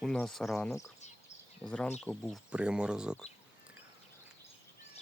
У нас ранок. Зранку був приморозок.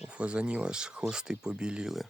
У фазанів аж хвости побіліли.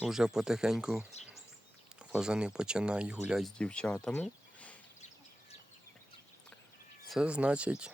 Уже потихеньку фазани починають гуляти з дівчатами. Це значить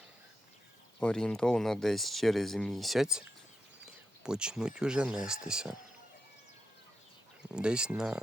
орієнтовно десь через місяць почнуть уже нестися. Десь на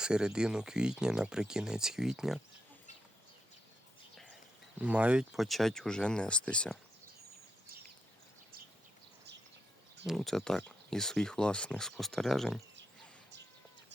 середину квітня, наприкінець квітня мають почати уже нестися. Ну, це так, із своїх власних спостережень.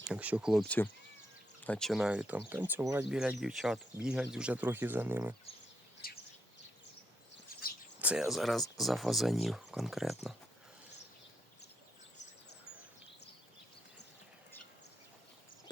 Якщо хлопці починають там танцювати біля дівчат, бігати вже трохи за ними. Це я зараз за фазанів конкретно.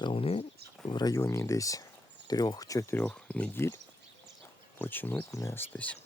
Та вони в районі десь трьох-чотирьох неділь почнуть нестись.